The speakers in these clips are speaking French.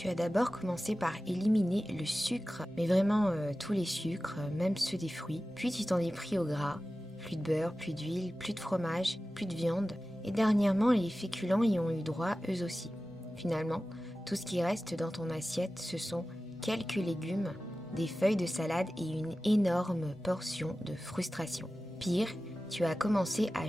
Tu vas d'abord commencer par éliminer le sucre, mais vraiment euh, tous les sucres, même ceux des fruits. Puis tu t'en es pris au gras, plus de beurre, plus d'huile, plus de fromage, plus de viande. Et dernièrement, les féculents y ont eu droit eux aussi. Finalement, tout ce qui reste dans ton assiette, ce sont quelques légumes, des feuilles de salade et une énorme portion de frustration. Pire, tu as commencé à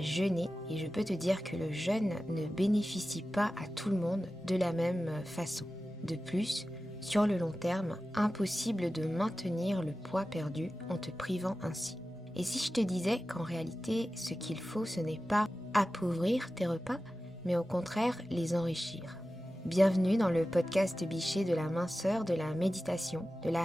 jeûner et je peux te dire que le jeûne ne bénéficie pas à tout le monde de la même façon. De plus, sur le long terme, impossible de maintenir le poids perdu en te privant ainsi. Et si je te disais qu'en réalité, ce qu'il faut, ce n'est pas appauvrir tes repas, mais au contraire les enrichir. Bienvenue dans le podcast Bichet de la minceur, de la méditation, de la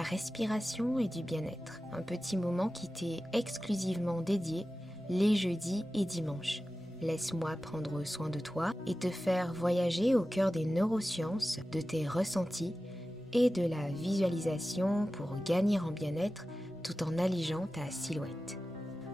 respiration et du bien-être. Un petit moment qui t'est exclusivement dédié les jeudis et dimanches. Laisse-moi prendre soin de toi et te faire voyager au cœur des neurosciences, de tes ressentis et de la visualisation pour gagner en bien-être tout en allégeant ta silhouette.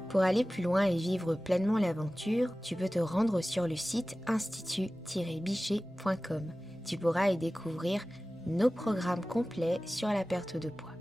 Pour aller plus loin et vivre pleinement l'aventure, tu peux te rendre sur le site institut-bichet.com. Tu pourras y découvrir nos programmes complets sur la perte de poids.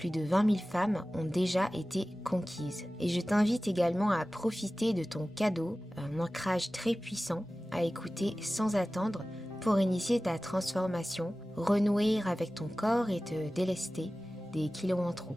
Plus de 20 000 femmes ont déjà été conquises. Et je t'invite également à profiter de ton cadeau, un ancrage très puissant, à écouter sans attendre pour initier ta transformation, renouer avec ton corps et te délester des kilos en trop.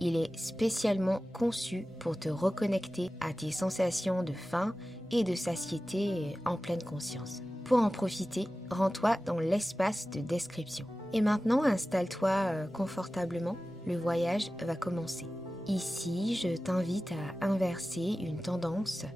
Il est spécialement conçu pour te reconnecter à tes sensations de faim et de satiété en pleine conscience. Pour en profiter, rends-toi dans l'espace de description. Et maintenant, installe-toi euh, confortablement, le voyage va commencer. Ici, je t'invite à inverser une tendance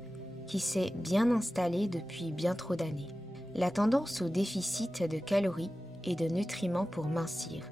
qui s'est bien installée depuis bien trop d'années. La tendance au déficit de calories et de nutriments pour mincir.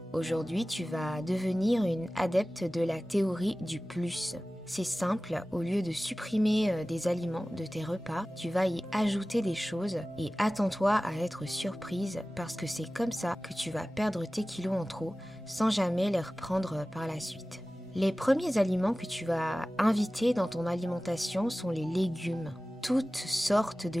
Aujourd'hui, tu vas devenir une adepte de la théorie du plus. C'est simple, au lieu de supprimer euh, des aliments de tes repas, tu vas y ajouter des choses et attends-toi à être surprise parce que c'est comme ça que tu vas perdre tes kilos en trop sans jamais les reprendre par la suite. Les premiers aliments que tu vas inviter dans ton alimentation sont les légumes, toutes sortes de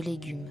légumes.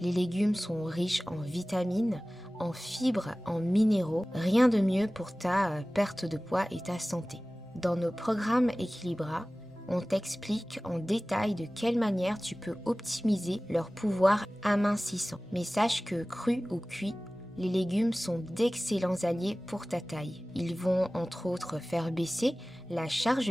Les légumes sont riches en vitamines, en fibres, en minéraux, rien de mieux pour ta euh, perte de poids et ta santé. Dans nos programmes Equilibra, on t'explique en détail de quelle manière tu peux optimiser leur pouvoir amincissant. Mais sache que cru ou cuit, les légumes sont d'excellents alliés pour ta taille. Ils vont entre autres faire baisser la charge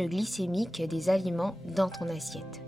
glycémique des aliments dans ton assiette.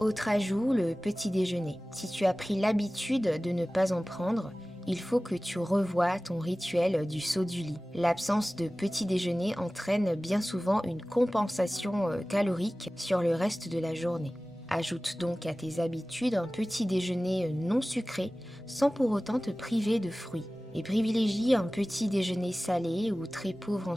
Autre ajout, le petit déjeuner. Si tu as pris l'habitude de ne pas en prendre, il faut que tu revoies ton rituel du saut du lit. L'absence de petit déjeuner entraîne bien souvent une compensation euh, calorique sur le reste de la journée. Ajoute donc à tes habitudes un petit déjeuner euh, non sucré sans pour autant te priver de fruits. Et privilégie un petit déjeuner salé ou très pauvre en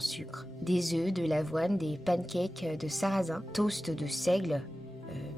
sucre. Des œufs, de l'avoine, des pancakes de sarrasin, toast de seigle,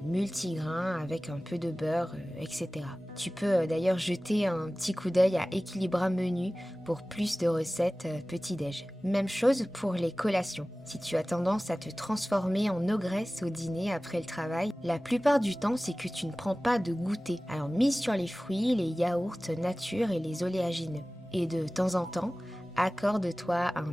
multigrain avec un peu de beurre, euh, etc. Tu peux euh, d'ailleurs jeter un petit coup d'œil à Equilibra Menu pour plus de recettes euh, petit-déj. Même chose pour les collations. Si tu as tendance à te transformer en ogresse au dîner après le travail, la plupart du temps c'est que tu ne prends pas de goûter. Alors mise sur les fruits, les yaourts nature et les oléagineux. Et de temps en temps, accorde-toi un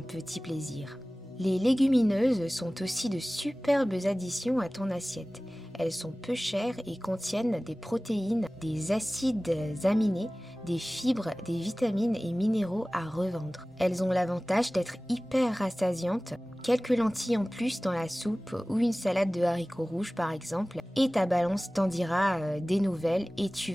petit plaisir. Les légumineuses sont aussi de superbes additions à ton assiette. Elles sont peu chères et contiennent des protéines, des acides aminés, des fibres, des vitamines et minéraux à revendre. Elles ont l'avantage d'être hyper rassasiantes. Quelques lentilles en plus dans la soupe ou une salade de haricots rouges par exemple, et ta balance t'en dira euh, des nouvelles et tu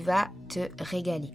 vas te régaler.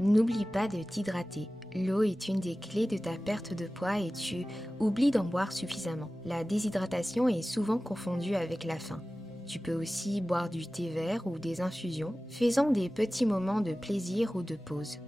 N'oublie pas de t'hydrater. L'eau est une des clés de ta perte de poids et tu oublies d'en boire suffisamment. La déshydratation est souvent confondue avec la faim. Tu peux aussi boire du thé vert ou des infusions, faisant des petits moments de plaisir ou de pause.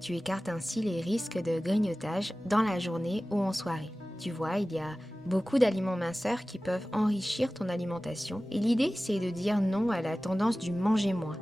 Tu écartes ainsi les risques de grignotage dans la journée ou en soirée. Tu vois, il y a beaucoup d'aliments minceurs qui peuvent enrichir ton alimentation et l'idée c'est de dire non à la tendance du manger moins.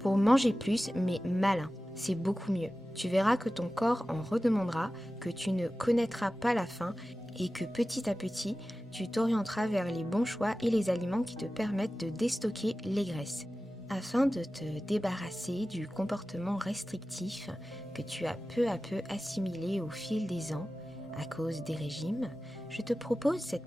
Pour manger plus mais malin, c'est beaucoup mieux tu verras que ton corps en redemandera, que tu ne connaîtras pas la faim et que petit à petit, tu t'orienteras vers les bons choix et les aliments qui te permettent de déstocker les graisses. afin de te débarrasser du comportement restrictif que tu as peu à peu assimilé au fil des ans à cause des régimes, je te propose cette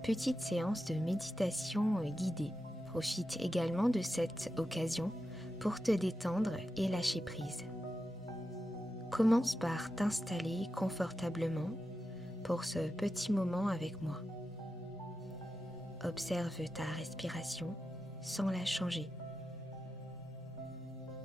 petite séance de méditation guidée. Profite également de cette occasion pour te détendre et lâcher prise. Commence par t'installer confortablement pour ce petit moment avec moi. Observe ta respiration sans la changer.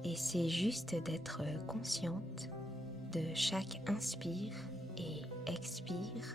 Essaie juste d'être consciente de chaque inspire et expire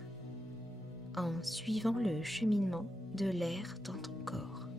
en suivant le cheminement de l'air dans ton corps.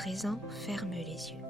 Présent, ferme les yeux.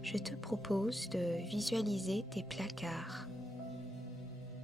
Je te propose de visualiser tes placards,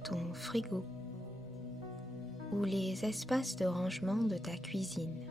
ton frigo ou les espaces de rangement de ta cuisine,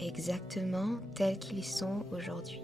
exactement tels qu'ils sont aujourd'hui.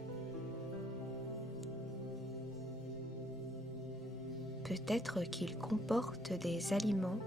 Peut-être qu'ils comportent des aliments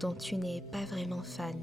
dont tu n'es pas vraiment fan.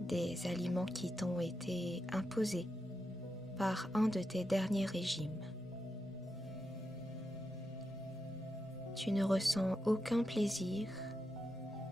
Des aliments qui t'ont été imposés par un de tes derniers régimes. tu ne ressens aucun plaisir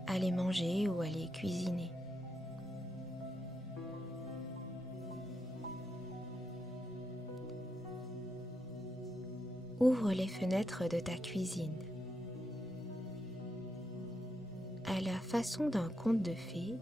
à les manger ou à les cuisiner. Ouvre les fenêtres de ta cuisine. À la façon d'un conte de fées,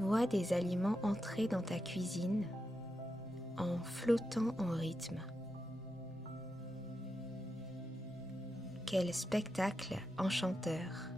vois des aliments entrer dans ta cuisine en flottant en rythme. Quel spectacle enchanteur.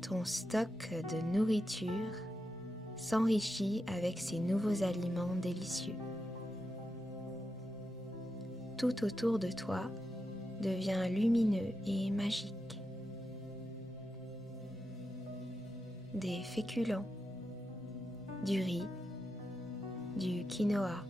Ton stock de nourriture s'enrichit avec ces nouveaux aliments délicieux. Tout autour de toi devient lumineux et magique. Des féculents, du riz, du quinoa,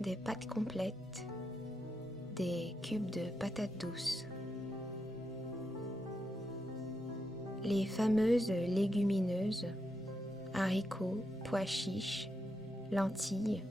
des pâtes complètes, des cubes de patates douces. Les fameuses légumineuses, haricots, pois chiches, lentilles.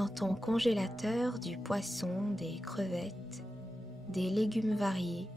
Dans ton congélateur du poisson, des crevettes, des légumes variés,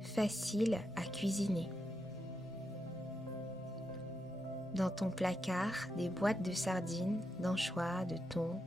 faciles à cuisiner dans ton placard des boîtes de sardines, d'anchois, de thon,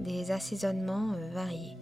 des assaisonnements euh, variés.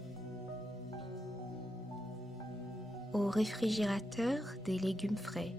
Au réfrigérateur, des légumes frais.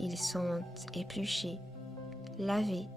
Ils sont épluchés, lavés,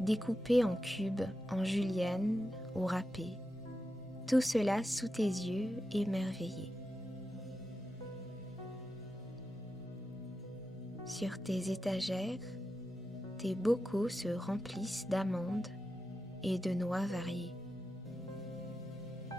découpés en cubes, en julienne ou râpés. Tout cela sous tes yeux émerveillés. Sur tes étagères, tes bocaux se remplissent d'amandes et de noix variées,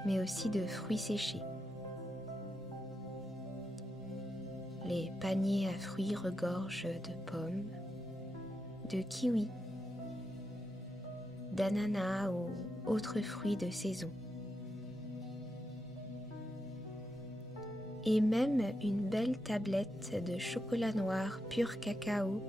mais aussi de fruits séchés. Les paniers à fruits regorgent de pommes, de kiwis, d'ananas ou autres fruits de saison. et même une belle tablette de chocolat noir pur cacao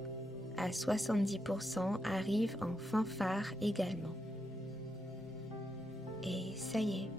à 70% arrive en fanfare également. Et ça y est,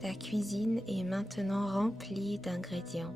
ta cuisine est maintenant remplie d'ingrédients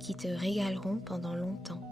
qui te régaleront pendant longtemps.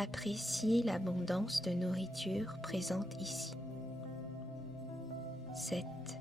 Apprécie l'abondance de nourriture présente ici. Cette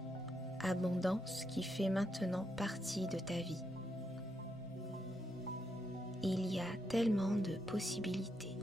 abondance qui fait maintenant partie de ta vie. Il y a tellement de possibilités.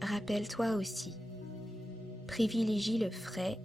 Rappelle-toi aussi, privilégie le frais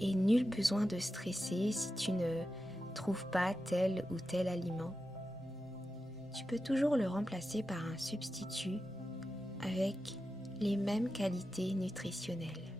et nul besoin de stresser si tu ne trouves pas tel ou tel aliment. Tu peux toujours le remplacer par un substitut avec les mêmes qualités nutritionnelles.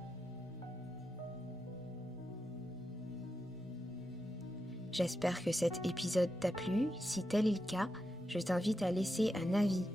J'espère que cet épisode t'a plu. Si tel est le cas, je t'invite à laisser un avis.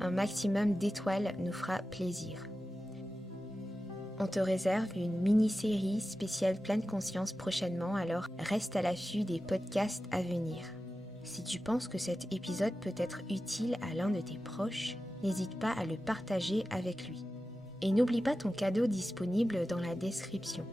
Un maximum d'étoiles nous fera plaisir. On te réserve une mini-série spéciale pleine conscience prochainement, alors reste à l'affût des podcasts à venir. Si tu penses que cet épisode peut être utile à l'un de tes proches, n'hésite pas à le partager avec lui. Et n'oublie pas ton cadeau disponible dans la description.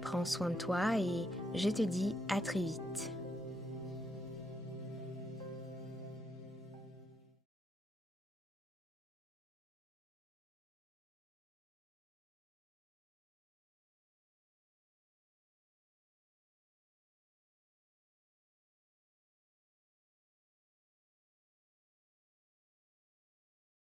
Prends soin de toi et je te dis à très vite.